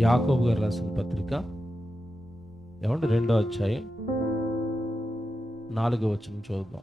యాకోబు గారు రాసిన పత్రిక. ఏమంటే రెండో అధ్యాయం. నాలుగో వచ్చిన చూద్దాం.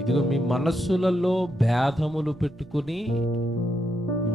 ఇదిగో మీ మనస్సులలో భేదములు పెట్టుకుని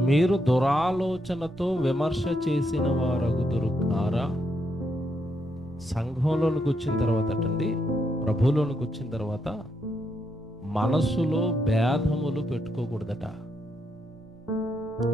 మీరు దురాలోచనతో విమర్శ చేసిన వారు కారా సంఘంలోనికి వచ్చిన తర్వాత అండి ప్రభులోనికి వచ్చిన తర్వాత మనస్సులో భేదములు పెట్టుకోకూడదట.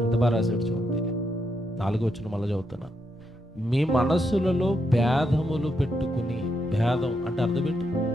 ఎంత బాగా రాశాడు చూడండి. నాలుగో వచ్చిన మళ్ళీ చదువుతున్నా. మీ మనస్సులలో భేదములు పెట్టుకుని భేదం అంటే అర్థం ఏంటి?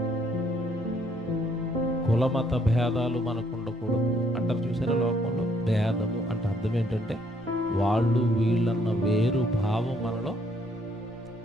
కులమత భేదాలు మనకు ఉండకూడదు అంటారు చూసారా లోకంలో? భేదము అంటే అర్థం ఏంటంటే వాళ్ళు వీళ్ళన్న వేరు భావం మనలో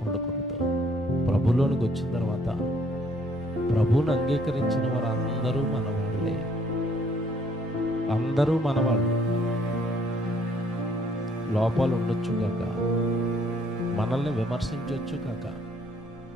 ఉండకూడదు. ప్రభులోనికి వచ్చిన తర్వాత ప్రభువుని అంగీకరించిన వారు అందరూ మన వాళ్ళే అందరూ మన వాళ్ళు లోపాలు ఉండొచ్చు కాక మనల్ని విమర్శించవచ్చు కాక.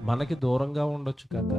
మనకి దూరంగా ఉండొచ్చు కాక.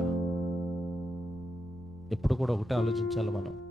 ఎప్పుడు కూడా ఒకటే ఆలోచించాలి మనం.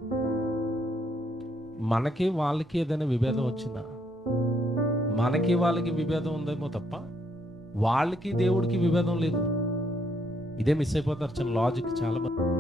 మనకి వాళ్ళకి ఏదైనా విభేదం వచ్చిందా మనకి వాళ్ళకి విభేదం ఉందేమో తప్ప వాళ్ళకి దేవుడికి విభేదం లేదు. ఇదే మిస్ అయిపోతారు చిన్న లాజిక్ చాలా మంది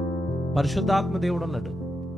పరిశుద్ధాత్మ దేవుడు అన్నాడు.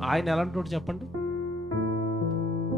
ఆయన ఎలాంటి చెప్పండి?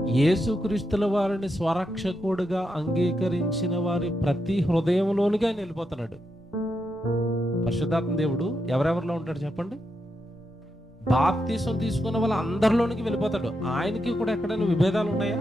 యేసుక్రీస్తుల వారిని స్వరక్షకుడుగా అంగీకరించిన వారి ప్రతి హృదయంలోనికి ఆయన వెళ్ళిపోతున్నాడు పరిశుద్ధాత్మ దేవుడు ఎవరెవరిలో ఉంటాడు చెప్పండి? బాప్తీసం తీసుకున్న వాళ్ళ అందరిలోనికి వెళ్ళిపోతాడు. ఆయనకి కూడా ఎక్కడైనా విభేదాలు ఉన్నాయా?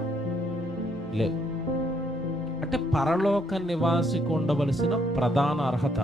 లేవు. అంటే పరలోక నివాసికి ఉండవలసిన ప్రధాన అర్హత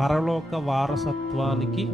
పరలోక వారసత్వానికి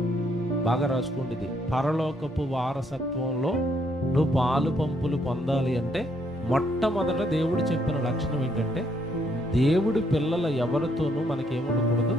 బాగా రాసుకోండి పరలోకపు వారసత్వంలో నువ్వు పాలు పంపులు పొందాలి అంటే మొట్టమొదట దేవుడు చెప్పిన లక్షణం ఏంటంటే దేవుడి పిల్లల ఎవరితోనూ మనకేముండకూడదు.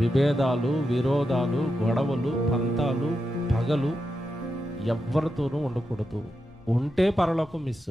విభేదాలు విరోధాలు గొడవలు పంతాలు పగలు ఎవరితోనూ ఉండకూడదు. ఉంటే పరలోకం మిస్